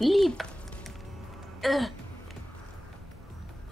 Leap. Ugh.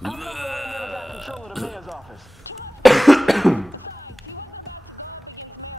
Control of the mayor's office.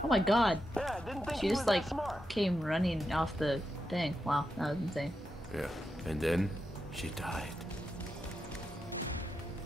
Oh my god. Yeah, didn't think She just like smart. came running off the thing. Wow, that was insane. Yeah. And then she died.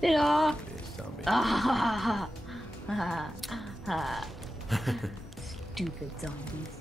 Yeah. Ah. Stupid zombies.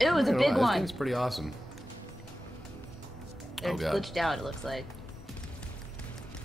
It was a I'm not gonna big lie, This one. game's pretty awesome. They're Oh, glitched out, it looks like.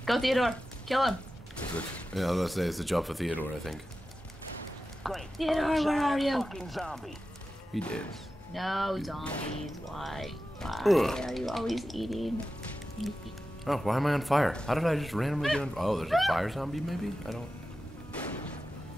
Go, Theodore! Kill him! It's a, yeah, I was gonna say it's a job for Theodore, I think. Great. Theodore, where are giant you? Fucking zombie. He did. No, zombies. Why? Why Ugh. are you always eating? Oh, why am I on fire? How did I just randomly get on? Oh, there's a fire zombie, maybe? I don't.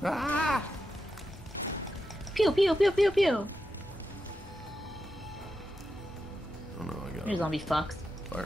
Ah! Pew, pew, pew, pew, pew! Oh no, I got There's zombie fucks. fire.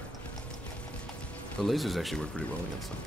The lasers actually work pretty well against them.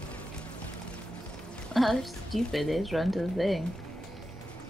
They're stupid. They just run to the thing.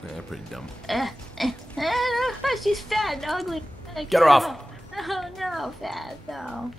Yeah, they're pretty dumb. Eh, eh, eh, she's fat and ugly. Get her can't- off. Oh no, fat, no.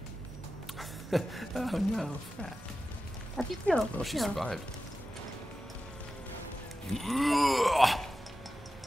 oh no, fat. How do you feel? Well, she survived.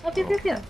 How do you feel?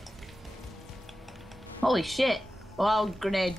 Holy shit. Wow, grenade.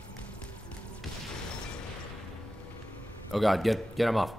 Oh god, get get him off.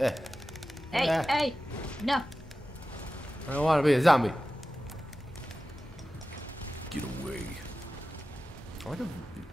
Eh, Hey, Yeah. hey! No. I don't want to be a zombie. Get away. I like to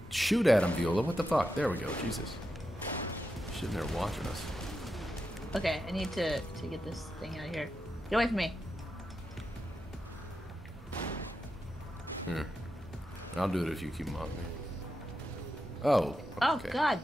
shoot at him, Viola. What the fuck? There we go. Jesus. Sitting there watching us. Okay, I need to, to get this thing out of here. Get away from me. Here. I'll do it if you keep him on me. Oh. Oh. God.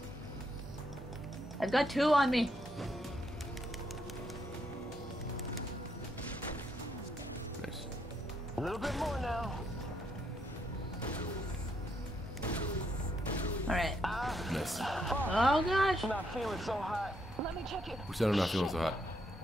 I've got two on me. Nice. A little bit more now. Alright. Ah. Nice. Oh, gosh. I'm not feeling so hot. Let me check it. Who said I'm not feeling so hot?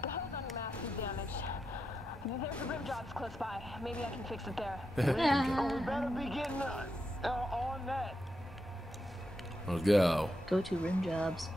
The hose on your mask is damaged. There's a rim jobs close by. Maybe I can fix it there. Oh, we better be getting uh, on that. Let's go. Go to rim jobs.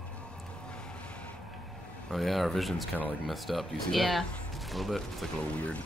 Oh yeah, our vision's kind of like messed up. Do you see Yeah. that? Yeah. A little bit. It's like a little weird.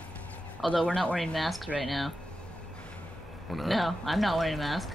Although we're not wearing masks right now. Or not. No, I'm not wearing a mask.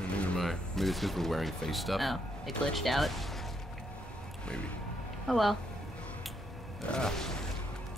Neither am I. Maybe it's because we're wearing face stuff. Oh, it glitched out. Maybe. Oh well. Ah.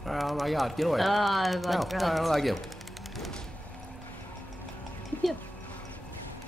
Oh my god, get away. Ah, no, no, I don't like you. Yeah.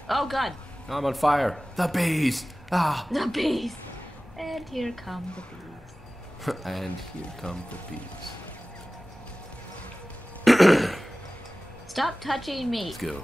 Oh god, I'm on fire. The bees! Ah! the bees! And here come the bees. and here come the bees. Stop touching me. Let's go.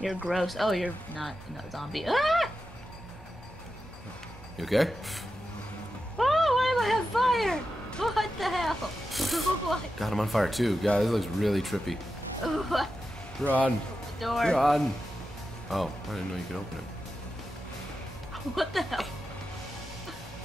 You're gross. Oh, you're not a zombie. Ah! You okay? Oh, why am I on fire? What the hell? what? God, I'm on fire too. God, this looks really trippy. What? Run! Door. Run! Oh, I didn't know you could open it. What the hell?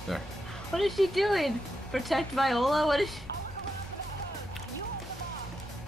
There. What is she doing? Protect Viola? What is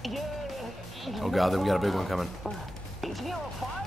she? Oh god, then we got a big one coming. Is he on fire?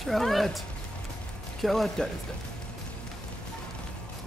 Kill it! Kill it! That is dead.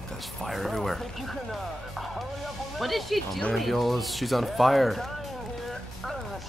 There's fire everywhere. Think you can hurry up on that? What is she Oh doing? man, Viola's, she's on fire. Dying here.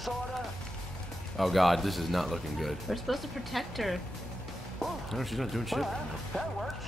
Sorta. Oh god, this is not looking good. We're supposed to protect her. No, she's not doing shit. That worked.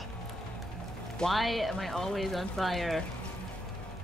Why am I always on fire?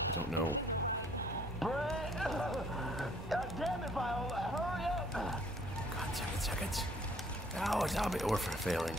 I don't know. Brett. Damn it, Viola. Hurry up. God, second, seconds. Ow, it's zombie. Or for failing.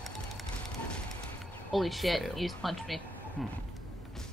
Holy shit, Fail. you just punched me. Hmm.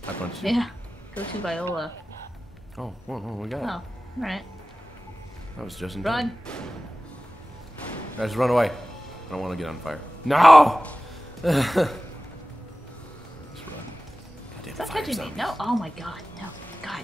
I punched you. Yeah. Go to Viola. Oh, whoa, whoa, we got it. Oh, alright. That was just in Run. time. Guys, run away. I don't want to get on fire. No! Just run. Goddamn Stop fire touching me. No. Oh my god. No. God.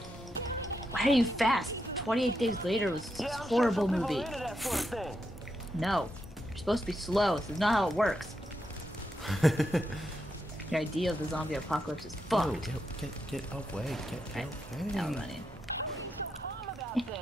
Why are you fast? 28 Days Later was a Yeah, horrible sure movie. are into that sort of. No. You're supposed to be slow. This is not how it works. Your idea of the zombie apocalypse is Oh, fucked. get, get, get away. Get Right. away. Now I'm running. about this?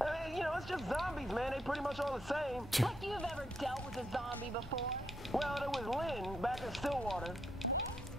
I mean, you know, it's just zombies, man. They pretty much all the same. Like you've ever dealt with a zombie before? Well, there was Lin back in Stillwater.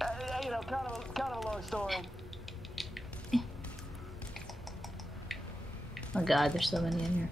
Uh, you know, kind of, a, kind of a long story. Oh god, there's so many in here.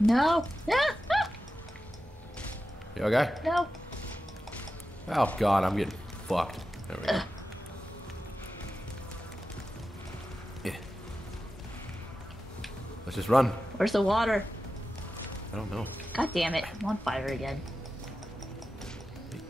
No! Ah, ah, You okay? no! Oh god, I'm getting fucked. There we go. Yeah. Let's just run. Where's the water? I don't know. God damn it, I'm on fire again.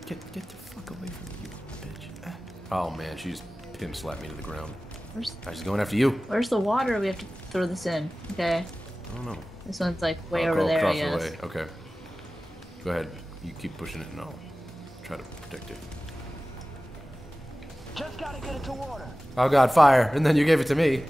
Get get the fuck away from me, you bitch. Ah. Oh man, she just pimp slapped me to the ground. Where's I was going after you. Where's the water? We have to throw this in. Okay. I don't know. This one's like way I'll over go there, I across guess. the way. Okay. Go ahead. You keep pushing it and I'll try to protect it. Just gotta get it to water. Oh god, fire! And then you gave it to me.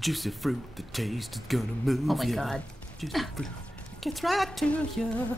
Juicy fruit, the taste is gonna move Oh my ya. God. Juicy fruit, it gets right to you.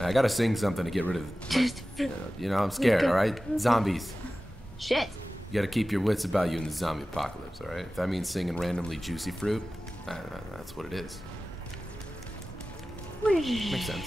I gotta sing something to get rid of. Uh, you know, I'm scared. All right, zombies. Shit! You gotta keep your wits about you in the zombie apocalypse. All right. If that means singing randomly juicy fruit, uh, that's what it is. Makes sense.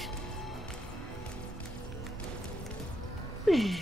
Whee!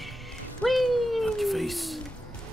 Your face.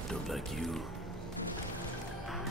Don't like you.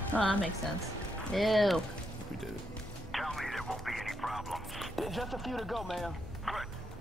Oh, that makes sense. Ew. We did it. Tell me there won't be any problems. There's Just a few to go, man. Good.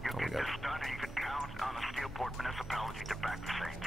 You Oh, get this done and you can count on the Steelport Municipality to back the Saints.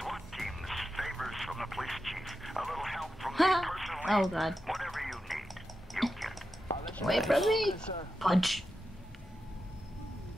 SWAT teams, favors from the police chief, a little help from me personally. Oh, God. Whatever you need, you'll get. I'll let you Away know. from me! Punch!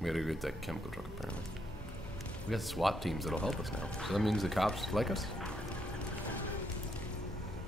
We gotta get that chemical truck apparently. We got SWAT teams that'll help us now. So that means the cops like us?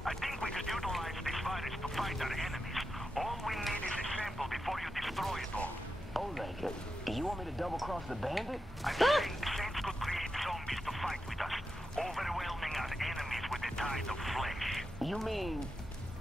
I think we could utilize this virus to fight our enemies. All we need is a sample before you destroy it all. Oleg, uh, you want me to double cross the bandit? I'm saying Saints could create zombies to fight with us, overwhelming our enemies with the tide of flesh. You mean,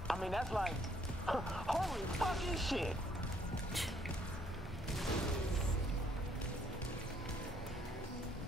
I mean, that's like, holy fucking shit.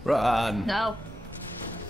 Run! No!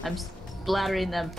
I'm splattering them.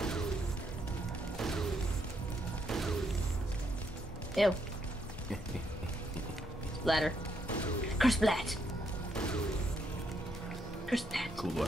Ew. Splatter. Kersplat! Kersplat. Cool boy.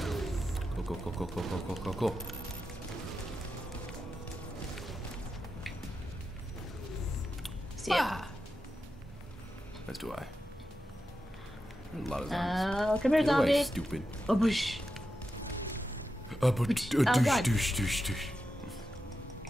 Cool, cool, cool, cool, cool, cool, cool, cool, cool. See ya. As do I. A lot of zombies. Uh, come here, Get away, zombie. stupid. Oh, bush. Uh, but, uh, douche, God. douche, douche, douche.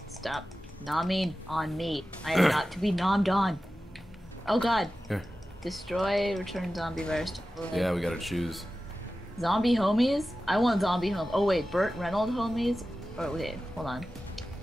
Stop nomming on me. I am not to be nommed on. Oh god. Here. Destroy, return zombie virus. Yeah, we gotta choose. Zombie homies? I want zombie home. Oh wait, Burt Reynolds homies? Oh wait, hold on.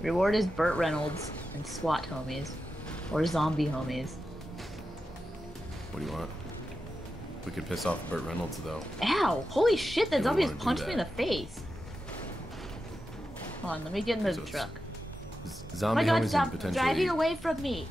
Reward is Burt Reynolds and SWAT homies. Or zombie homies. What do you want? We could piss off Burt Reynolds though. Ow! Holy shit, that Yeah, zombie just punched me in the face. Hold on, let me get in the So truck. Z- Oh my god, stop potentially driving away from me!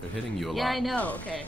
they're hitting you a Yeah, lot. I know, okay.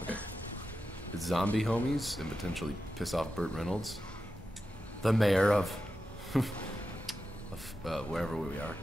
It's zombie homies and potentially piss off Burt Reynolds, the mayor of, of uh, wherever we are,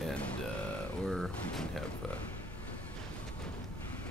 and uh, or we can have uh,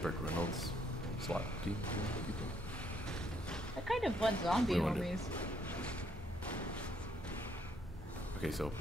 Burt Reynolds SWAT team people. I kind of want zombie What do you wanna do? homies. Okay, so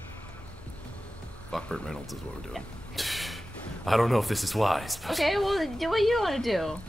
fuck Burt Reynolds is what we're doing. I don't know if this is wise, but Okay, well, do what you want to do.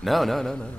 no, no, no, no, no.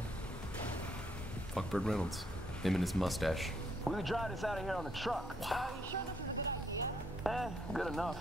Fuck Burt Reynolds, him and his mustache. We could drive this out of here on the truck. Are you sure this is a good idea? Eh, good enough.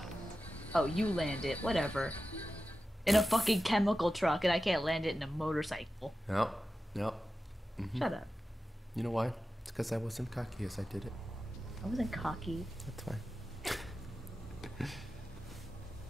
Oh, you land it. Whatever. In a fucking chemical truck, and I can't land it in a motorcycle. No, no. Shut up. You know why? It's because I wasn't cocky as I did it. I wasn't cocky. That's fine.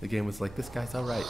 the game was like, this guy's alright.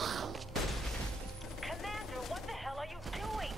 Commander, what the hell are you doing?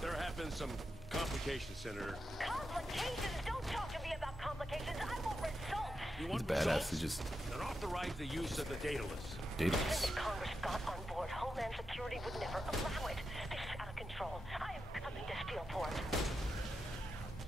There have been some complications, Senator. Complications? Don't talk to me about complications. I want results. You He's want badass. results? He just Then authorize the use of the Daedalus. dated us. If Congress got on board, Homeland Security would never allow it. This is out of control. I am coming to Steelport.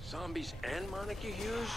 Zombies and Monica Hughes?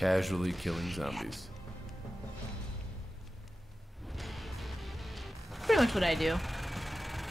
Casually killing zombies. Pretty much what I do.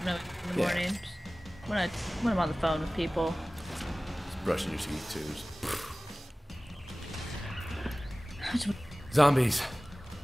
In the Yeah. morning. When I when I'm on the phone with people. Just brushing your teeth too. Zombies.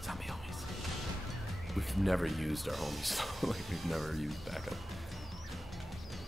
Zombie homies. We've never used our homies. like we've never used backup.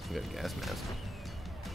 We got a gas mask.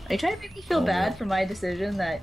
Are you trying to make me feel Oh, bad for my decision that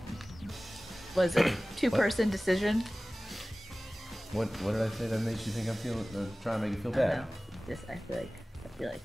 was a two-person decision? What What did I say that makes you think I'm feeling uh, trying to make you feel know. Just I feel like I feel like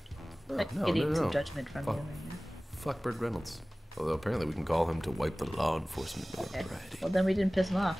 No, like no, getting no, some judgment from Fuck. you right now. Fuck Burt Reynolds. Although apparently we can call him to wipe the law enforcement Okay. variety. Well, then we didn't piss him off.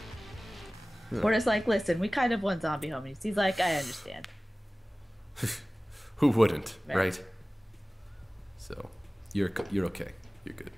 Yeah. We're just like, listen, we kind of want zombie homies. He's like, I understand. Who wouldn't, Right. right? So, you're you're okay. You're good.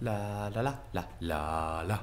La la la la la la.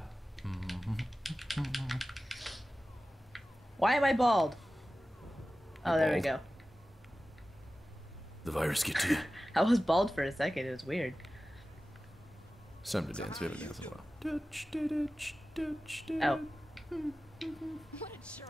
Why am I bald? Oh, You're there we go. The virus get to you. I was bald for a second. It was weird. It's time to dance. We haven't danced in a while. Oh,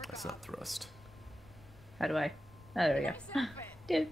That's not thrust. how do I? Oh, there we go.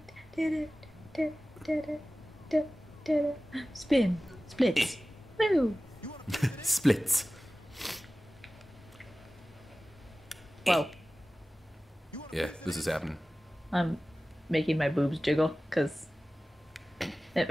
Spin, splits. Woo! Splits. Whoa, eh. Yeah, this is happening. I'm making my boobs jiggle because. Let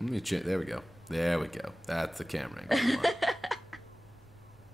me check. There we go. There we go. That's the camera angle.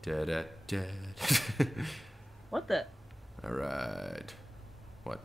da, da, da. what the? All right. What?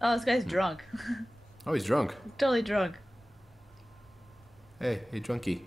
Oh, this guy's hmm. drunk. Oh, he's drunk. totally drunk. Hey, hey, drunkie.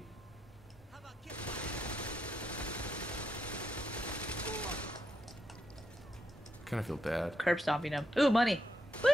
kind of feel bad. Curb stomping him. Ooh, money. Woo!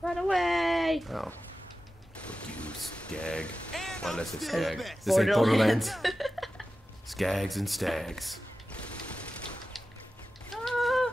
Run away! Oh. Fuck you, skag. Why did I say skag? This ain't Borderlands. Skags and stags. Ah.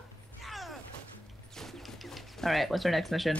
All right, what's our next mission?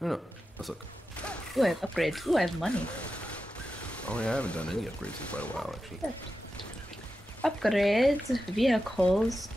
No, no. Let's look. Ooh, I have upgrades. Ooh, I have money. Oh, yeah, I haven't done any upgrades in quite a while, actually. Upgrades, vehicles,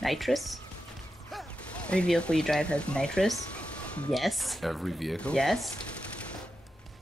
nitrous. Every vehicle you drive has nitrous. Yes. Every vehicle? Yes.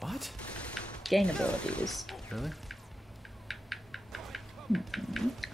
What? Gang abilities. Really?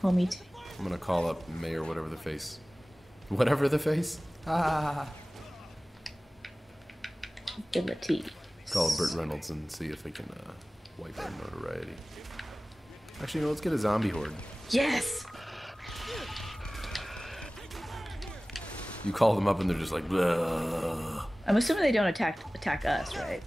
Homie. T- I'm gonna call up Mayor whatever the face. Whatever the face? Ah. Ability. Call Burt Reynolds and see if we can uh, wipe our notoriety. Actually, no, let's get a zombie horde. Yes. You call them up and they're just like, "Bleh." I'm assuming they don't attack attack us, right?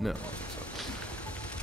no, I think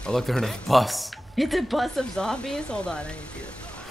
so. Oh, look, they're in a bus. It's a bus of zombies. Hold on, I need to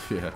see this. Yeah.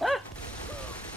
Ah!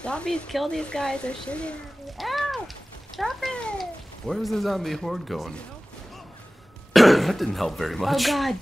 Zombies kill these guys. They're shooting at me. Ow! Where's the zombie horde going? that didn't help very oh, much. Oh. God!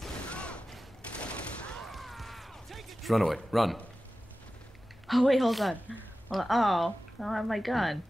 Just run away. Run. Oh wait, hold on. Hold on. Oh, I don't have my gun.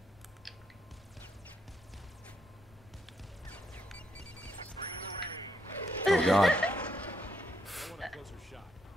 Oh, God.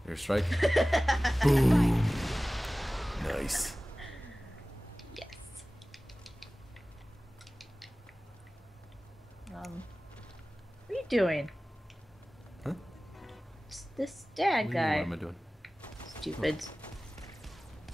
Airstrike. Boom. Nice. Yes. Um, what are you doing? Huh? This dad What, mean, guy. what am I doing? Stupids.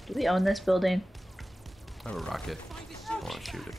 Do we own this building? I have a rocket. I want to shoot it.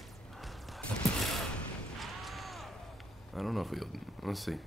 I don't know if we'll. Let's see.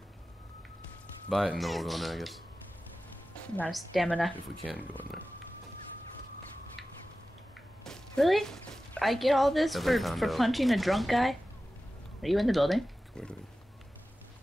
Buy it and then we'll go in there, I guess. I'm out of stamina. If we can go in there. Really? I get all this for, for punching a drunk guy? Are you in the building?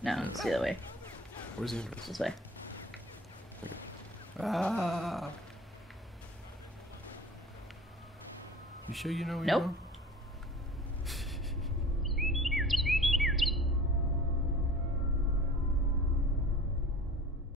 No, Yeah. it's the other way. Where's the entrance? This way. Ah. You sure you know where Nope. you're going?